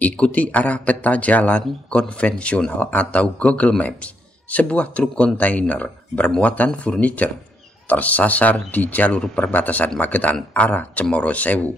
Ikuti arah peta jalan konvensional atau Google Maps. Sebuah truk kontainer bermuatan furniture tersasar di jalur perbatasan Magetan arah Cemoro Sewu.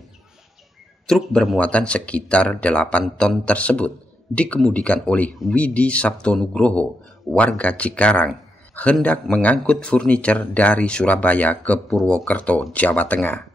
Truk bermuatan sekitar 8 ton tersebut dikemudikan oleh Widi Sabto Nugroho, warga Cikarang, hendak mengangkut furniture dari Surabaya ke Purwokerto, Jawa Tengah.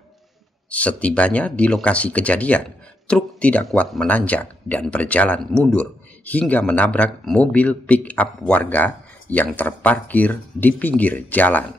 Setibanya di lokasi kejadian, truk tidak kuat menanjak dan berjalan mundur hingga menabrak mobil pick-up warga yang terparkir di pinggir jalan.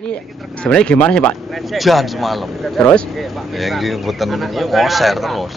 Ini sebenarnya gimana sih Pak? Hujan semalam. Terus? Yang di hutan ngoser terus.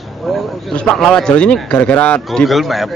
Terus Pak lewat jalur ini gara-gara di... Google Map.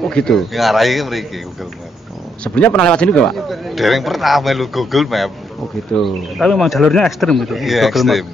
Oh gitu. Ngarahi mriki Google Map. Sebelumnya pernah lewat sini gak Pak? Dereng pernah melu Google Map. Oh gitu. Tapi memang jalurnya ekstrim gitu. Iya Map. ekstrim.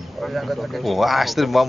Wah ekstrim mau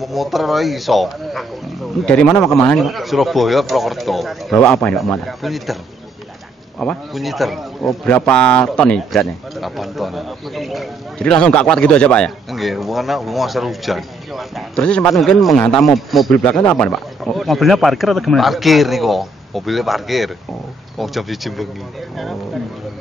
iso. Ini dari mana mau ke mana nih Pak? Surabaya Purwokerto. Bawa apa ini Pak muatan? Puniter. Apa? Puniter. Oh berapa ton nih beratnya? 8 ton. Jadi langsung gak kuat gitu aja Pak ya? Nggih, karena ngoser hujan. Terus sempat mungkin menghantam mo- mobil belakang itu apa nih Pak? Oh, Mobilnya parkir atau gimana? Parkir nih kok. Mobilnya parkir. Oh jam siji bengi.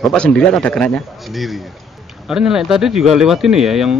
Bapak sendiri atau ada kenanya? Sendiri. Karena tadi juga lewat ini ya, yang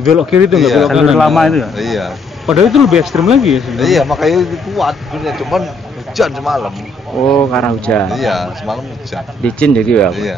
belok kiri itu nggak Iya. belok kanan. Lama itu ya. Iya. Padahal itu lebih ekstrim lagi ya sebenarnya. Iya, makanya itu kuat. Cuman hujan semalam. Oh karena hujan. Iya, semalam hujan. Licin jadi ya. Iya.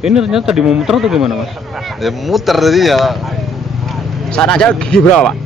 Ini ternyata tadi mau muter atau gimana mas? Ya muter tadi ya. Saat aja gigi berapa Pak?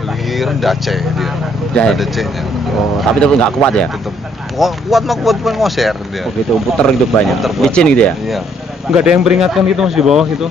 Lagi rendah C dia. Rendah ya? Ada C-nya. Oh tapi tetap nggak kuat ya? Tetep. Ngo- Kuat mah kuat cuma ngoser dia. Oh gitu, puter gitu banyak. Puter Licin gitu ya? Iya. Nggak ada yang peringatkan gitu mas di bawah gitu?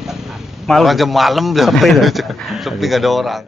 Orang Malam. jam malam. Sepi. Sepi gak ada orang.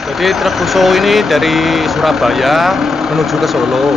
Jadi truk Fuso ini dari Surabaya menuju ke Solo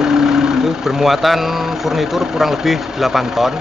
itu bermuatan furnitur kurang lebih 8 ton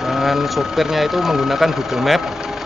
dan sopirnya itu menggunakan Google Map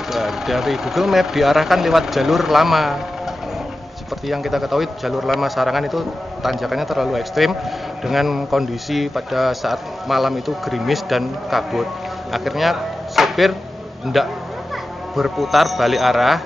Nah, dari Google Map diarahkan lewat jalur lama seperti yang kita ketahui jalur lama Sarangan itu tanjakannya terlalu ekstrim dengan kondisi pada saat malam itu gerimis dan kabut akhirnya sopir hendak berputar balik arah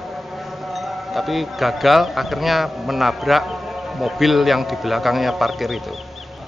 tapi gagal akhirnya menabrak mobil yang di belakangnya parkir itu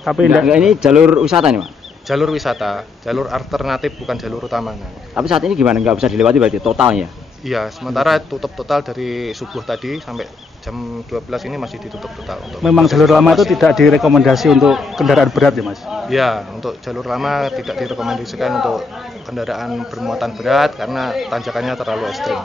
Tapi Enggak, ini jalur wisata nih Pak? jalur wisata jalur alternatif bukan jalur utama nah. Tapi saat ini gimana? Nggak bisa dilewati berarti totalnya? iya sementara tutup total dari subuh tadi sampai jam 12 ini masih ditutup total untuk memang jalur lama itu tidak direkomendasi untuk kendaraan berat ya mas? ya untuk jalur lama tidak direkomendasikan untuk kendaraan bermuatan berat karena tanjakannya terlalu ekstrim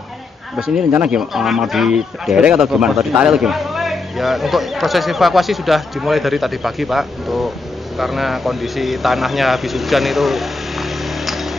Terus ini rencana gimana? Eh, Mau diderek atau gimana? Atau ditarik atau gimana? Ya untuk proses evakuasi sudah dimulai dari tadi pagi Pak untuk karena kondisi tanahnya habis hujan itu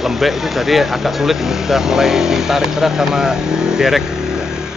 lembek itu jadi agak sulit ini sudah mulai ditarik serat sama derek.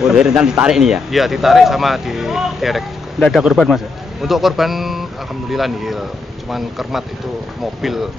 Oh jadi rencana ditarik ini ya? Ya ditarik sama di derek. Tidak ada korban mas ya? Untuk korban alhamdulillah nihil. Cuman kermat itu mobil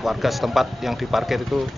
warga setempat yang diparkir itu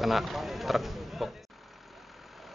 kena truk.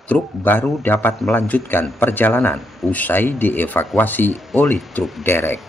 Truk baru dapat melanjutkan perjalanan usai dievakuasi oleh truk derek.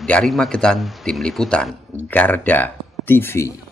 Dari Magetan, Tim Liputan, Garda TV.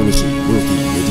owners royalty